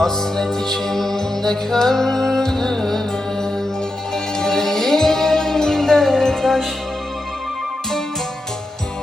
Hasret içimde kördüm Taş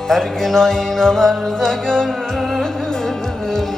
Her gün aynalarda gördüm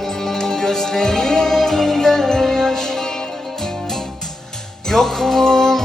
Gözlerimde yaş. Yokluğun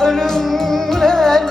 ölümlerden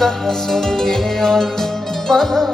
Daha zor geliyor bana.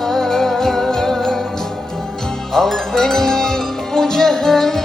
Al beni bu cehennemden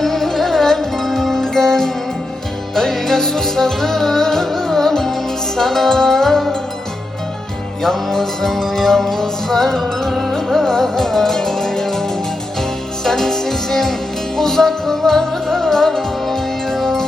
Sensizim uzaklardayım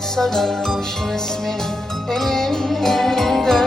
Sararmış resmin elimde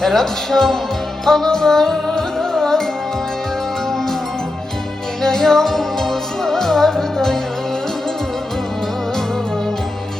Her akşam anılardayım Yine yalnızlardayım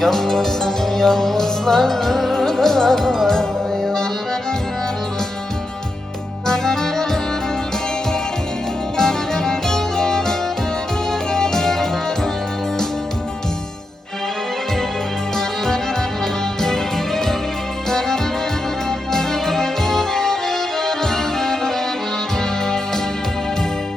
Yalnızım yalnızlardayım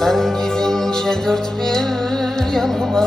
Sen gidince dört bir yanıma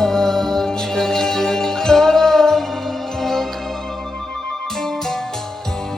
çöktü karanlık.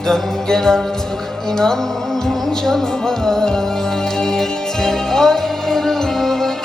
Dön gel artık inan canıma yetti ayrılık.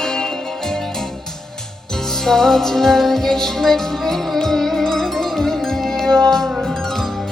Saatler geçmek bilmiyor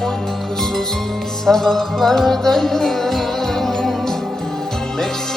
Uykusuz sabahlardayım. Mevsim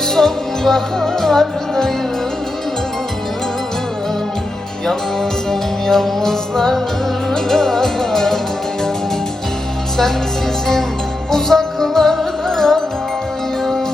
sonbahardayım Yalnızım yalnızlardayım Sensizim uzaklardayım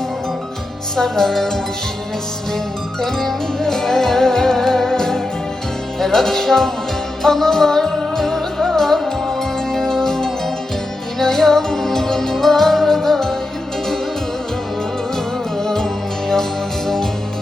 Sararmış resmin elimde. Her akşam anılardayım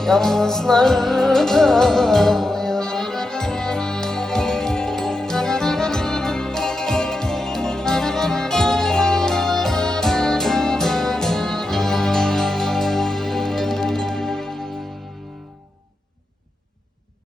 Yalnızım yalnızlardayım